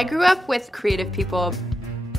I grew up with creative people.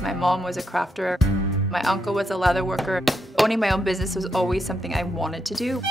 My mom was a crafter. My uncle was a leather worker. Owning my own business was always something I wanted to do.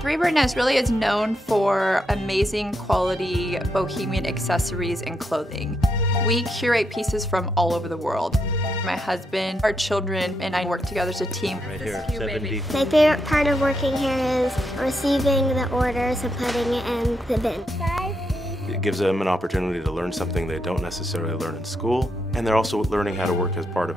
Three Bird Nest really is known for amazing quality bohemian accessories and clothing. We curate pieces from all over the world. My husband, our children, and I work together as a team. Right here, 70. My favorite part of working here is receiving the orders and putting it in the bin. It gives them an opportunity to learn something they don't necessarily learn in school, and they're also learning how to work as part of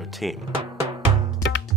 a team.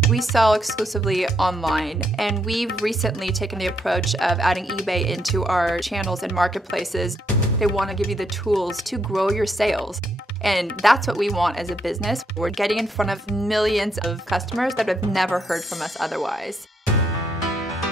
We sell exclusively online, and we've recently taken the approach of adding eBay into our channels and marketplaces. They want to give you the tools to grow your sales. And that's what we want as a business. We're getting in front of millions of customers that have never heard from us otherwise.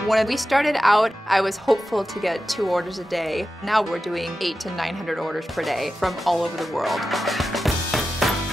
When we started out, I was hopeful to get two orders a day. Now we're doing eight to 900 orders per day from all over the world.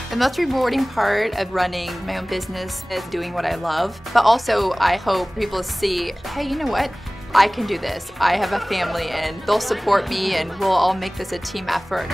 The most rewarding part of running my own business is doing what I love, but also I hope people see, hey, you know what? I can do this. I have a family and they'll support me and we'll all make this a team effort.